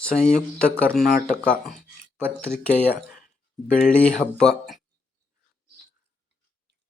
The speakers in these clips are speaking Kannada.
ಸಂಯುಕ್ತ ಕರ್ನಾಟಕ ಪತ್ರಿಕೆಯ ಬೆಳ್ಳಿಹಬ್ಬ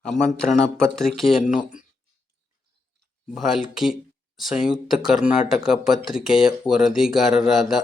ಆಮಂತ್ರಣ ಪತ್ರಿಕೆಯನ್ನು ಭಾಲ್ಕಿ ಸಂಯುಕ್ತ ಕರ್ನಾಟಕ ಪತ್ರಿಕೆಯ ವರದಿಗಾರರಾದ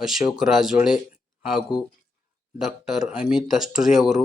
ಅಶೋಕ್ ರಾಜೋಳೆ ಹಾಗೂ ಡಾಕ್ಟರ್ ಅಮಿತ್ ಅಷ್ಟೂರಿ ಅವರು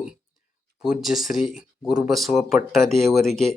ಪೂಜ್ಯ ಶ್ರೀ ಗುರುಬಸವ ಪಟ್ಟದೇವರಿಗೆ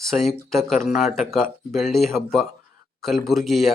ಸಂಯುಕ್ತ ಕರ್ನಾಟಕ ಬೆಳ್ಳಿಹಬ್ಬ ಕಲಬುರ್ಗಿಯ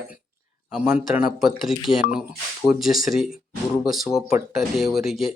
ಆಮಂತ್ರಣ ಪತ್ರಿಕೆಯನ್ನು ಪೂಜ್ಯ ಶ್ರೀ ಗುರುಬಸವ ಪಟ್ಟದೇವರಿಗೆ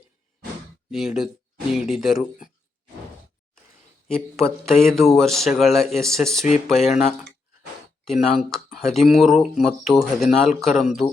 ನೀಡಿದರು. ಇಪ್ಪತ್ತೈದು ವರ್ಷಗಳ ಯಶಸ್ವಿ ಪಯಣ ದಿನಾಂಕ ಹದಿಮೂರು ಮತ್ತು ಹದಿನಾಲ್ಕರಂದು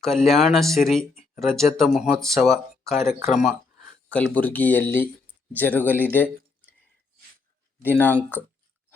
ಕಲ್ಯಾಣಸಿರಿ ರಜತ ಮಹೋತ್ಸವ ಕಾರ್ಯಕ್ರಮ ಕಲಬುರಗಿಯಲ್ಲಿ ಜರುಗಲಿದೆ. ದಿನಾಂಕ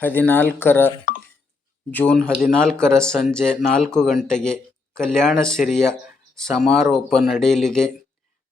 ಹದಿನಾಲ್ಕರ ಜೂನ್ ಹದಿನಾಲ್ಕರ ಸಂಜೆ ನಾಲ್ಕು ಗಂಟೆಗೆ ಕಲ್ಯಾಣ ಸಿರಿಯ ಸಮಾರೋಪ ನಡೆಯಲಿದೆ.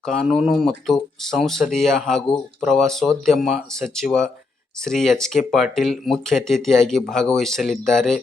ಕಾನೂನು ಮತ್ತು ಸಂಸದೀಯ ಹಾಗೂ ಪ್ರವಾಸೋದ್ಯಮ ಸಚಿವ ಶ್ರೀ ಎಚ್. ಕೆ. ಪಾಟೀಲ್ ಮುಖ್ಯ ಅತಿಥಿಯಾಗಿ ಭಾಗವಹಿಸಲಿದ್ದಾರೆ.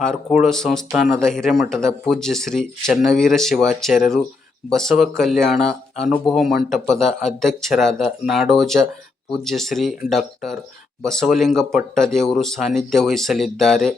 ಹಾರ್ಕೂಳ ಸಂಸ್ಥಾನದ ಹಿರೇಮಠದ ಪೂಜ್ಯ ಶ್ರೀ ಚನ್ನವೀರ ಶಿವಾಚಾರ್ಯರು, ಬಸವ ಕಲ್ಯಾಣ ಅನುಭವ ಮಂಟಪದ ಅಧ್ಯಕ್ಷರಾದ ನಾಡೋಜ ಪೂಜ್ಯ ಶ್ರೀ ಡಾ. ಬಸವಲಿಂಗ ದೇವರು ಸಾನ್ನಿಧ್ಯ ವಹಿಸಲಿದ್ದಾರೆ.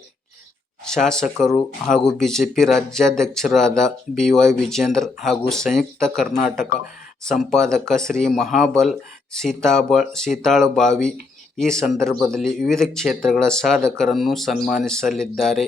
ಶಾಸಕರು ಹಾಗೂ ಬಿಜೆಪಿ ರಾಜ್ಯಾಧ್ಯಕ್ಷರಾದ ಬಿ. ವೈ. ವಿಜೇಂದ್ರ ಹಾಗೂ ಸಂಯುಕ್ತ ಕರ್ನಾಟಕ ಸಂಪಾದಕ ಶ್ರೀ ಮಹಾಬಲ್ ಮಹಾಬಲ ಸೀತಾಳಬಾವಿ ಈ ಸಂದರ್ಭದಲ್ಲಿ ವಿವಿಧ ಕ್ಷೇತ್ರಗಳ ಸಾಧಕರನ್ನು ಸನ್ಮಾನಿಸಲಿದ್ದಾರೆ.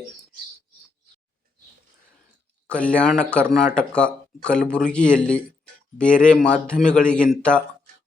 ಕಲ್ಯಾಣ ಕರ್ನಾಟಕ ಕಲಬುರಗಿಯಲ್ಲಿ ಬೇರೆ ಮಾಧ್ಯಮಗಳಿಗಿಂತ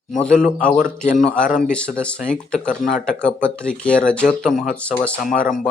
ಮೊದಲು ಆವೃತ್ತಿಯನ್ನು ಆರಂಭಿಸಿದ ಸಂಯುಕ್ತ ಕರ್ನಾಟಕ ಪತ್ರಿಕೆಯ ರಜೋತ್ತ ಮಹೋತ್ಸವ ಸಮಾರಂಭ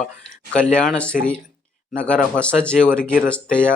ಕಲ್ಯಾಣಸಿರಿ ನಗರ ಹೊಸ ಜೇವರ್ಗಿ ರಸ್ತೆಯ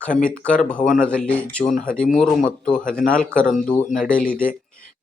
ಖಮಿತ್ಕರ್ ಭವನದಲ್ಲಿ ಜೂನ್ ಹದಿಮೂರು ಮತ್ತು ಹದಿನಾಲ್ಕರಂದು ನಡೆಯಲಿದೆ.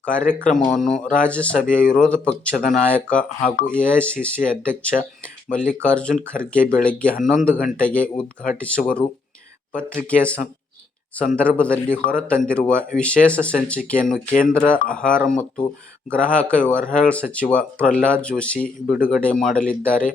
ಕಾರ್ಯಕ್ರಮವನ್ನು ರಾಜ್ಯಸಭೆಯ ವಿರೋಧ ಪಕ್ಷದ ನಾಯಕ ಹಾಗೂ ಎಐಸಿಸಿ ಅಧ್ಯಕ್ಷ ಮಲ್ಲಿಕಾರ್ಜುನ ಖರ್ಗೆ ಬೆಳಗ್ಗೆ ಹನ್ನೊಂದು ಗಂಟೆಗೆ ಉದ್ಘಾಟಿಸುವರು. ಪತ್ರಿಕೆಯ ಸಂದರ್ಭದಲ್ಲಿ ಹೊರತಂದಿರುವ ವಿಶೇಷ ಸಂಚಿಕೆಯನ್ನು ಕೇಂದ್ರ ಆಹಾರ ಮತ್ತು ಗ್ರಾಹಕ ವ್ಯವಹಾರಗಳ ಸಚಿವ ಪ್ರಹ್ಲಾದ್ ಜೋಶಿ ಬಿಡುಗಡೆ ಮಾಡಲಿದ್ದಾರೆ.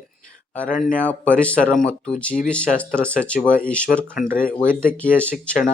ಅರಣ್ಯ, ಪರಿಸರ ಮತ್ತು ಜೀವಿಶಾಸ್ತ್ರ ಸಚಿವ ಈಶ್ವರ್ ಖಂಡ್ರೆ, ವೈದ್ಯಕೀಯ ಶಿಕ್ಷಣ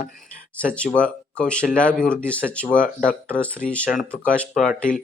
ಸಚಿವ, ಕೌಶಲ್ಯಾಭಿವೃದ್ಧಿ ಸಚಿವ ಡಾಕ್ಟರ್ ಶ್ರೀ ಶರಣಪ್ರಕಾಶ್ ಪಾಟೀಲ್,